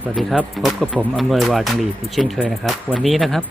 สวัสดีครับ พบกับผมอำนวยวาจังหลีอีกเช่นเคยนะครับ วันนี้นะครับ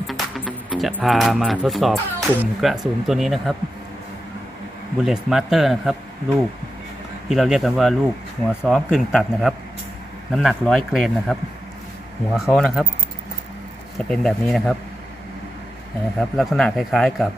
จะพามาทดสอบกลุ่มกระสุนตัวนี้นะครับ Bullet Master นะครับ ลูกที่เราเรียกกันว่าลูกหัวซ้อมกึ่งตัดนะครับ น้ำหนักร้อยเกรนนะครับ หัวเขานะครับ จะเป็นแบบนี้นะครับนะครับ ลักษณะคล้ายๆ กับ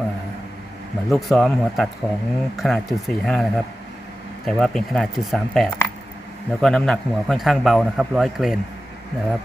เหมือนลูกซ้อมหัวตัดของขนาดจุด45นะครับ แต่ว่าเป็นขนาดจุด38 แล้วก็น้ำหนักหัวค่อนข้างเบานะครับร้อยเกรนนะครับ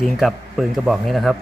ยิงกับปืนกระบอกนี้นะครับ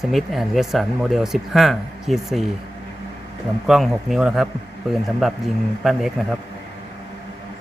Smith Wesson โมเดล 15ขีด4ลำกล้อง 6 นิ้วนะครับ ปืนสำหรับยิงปั้นเล็กนะครับ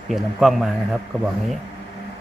เปลี่ยนลำกล้องมานะครับกระบอกนี้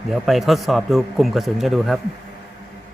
เดี๋ยวไปทดสอบดูกลุ่มกระสุนกันดูครับ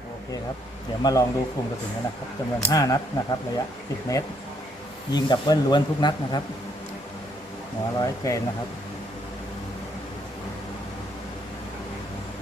โอเคครับ เดี๋ยวมาลองดูกลุ่มกระสุนกันนะครับจำนวน 5 นัดนะครับ ระยะ 10 เมตร ยิงดับเบิลล้วนทุกนัดนะครับหัวร้อยเกรนนะครับ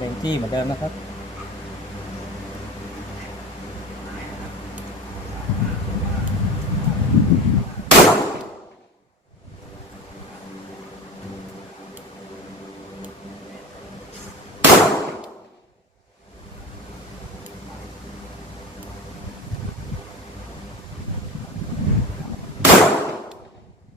เลนจี้เหมือนเดิมนะครับ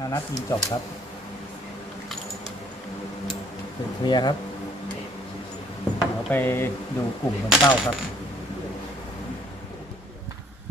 ห้านัดยิงจบครับถึงเคลียร์ครับ เดี๋ยวไปดูกลุ่มบนเป้าครับ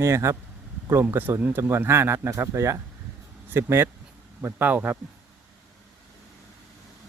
นี่นะครับ กลุ่มกระสุนจำนวน 5 นัดนะครับ ระยะ 10 เมตรบนเป้าครับ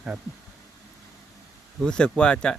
ครับ รู้สึกว่าจะ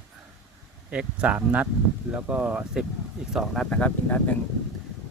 x 3นัด แล้วก็ 10 อีก 2 นัดนะครับ อีกนัดหนึ่ง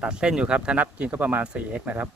ตัดเส้นอยู่ครับ ถ้านับจริงก็ประมาณ 4x นะครับ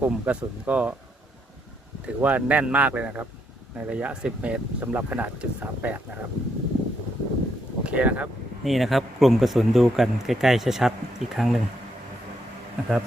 กลุ่มกระสุนก็ ถือว่าแน่นมากเลยนะครับ ในระยะ 10 เมตรสำหรับขนาดจุด38นะครับ โอเคนะครับ นี่นะครับ กลุ่มกระสุนดูกันใกล้ ๆ ชัดๆอีกครั้งหนึ่งนะครับ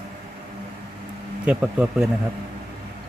เทียบกับตัวปืนนะครับ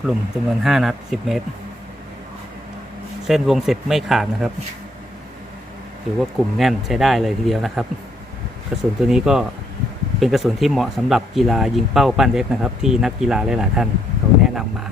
กลุ่มจำนวน 5 นัด 10 เมตร เส้นวงสิบไม่ขาดนะครับถือว่ากลุ่มแน่นใช้ได้เลยทีเดียวนะครับ กระสุนตัวนี้ก็เป็นกระสุนที่เหมาะสำหรับกีฬายิงเป้าปั้นเล็กนะครับ ที่นักกีฬาหลาย ๆ ท่านเขาแนะนำมา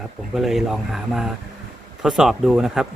ครับ ผมก็เลยลองหามาทดสอบดูนะครับ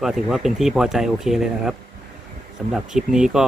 ก็ถือว่าเป็นที่พอใจโอเคเลยนะครับสำหรับคลิปนี้ก็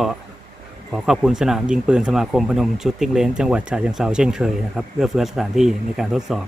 ขอขอบคุณสนามยิงปืนสมาคมพนมชุดติ้งเลนจังหวัดฉะเชิงเซาเช่นเคยนะครับเพื่อเฟื้อสถานที่ในการทดสอบ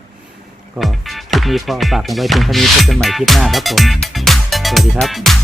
ก็คลิปนี้ขอฝากกันไว้เพียงเท่านี้พบกันใหม่คลิปหน้าครับผม สวัสดีครับ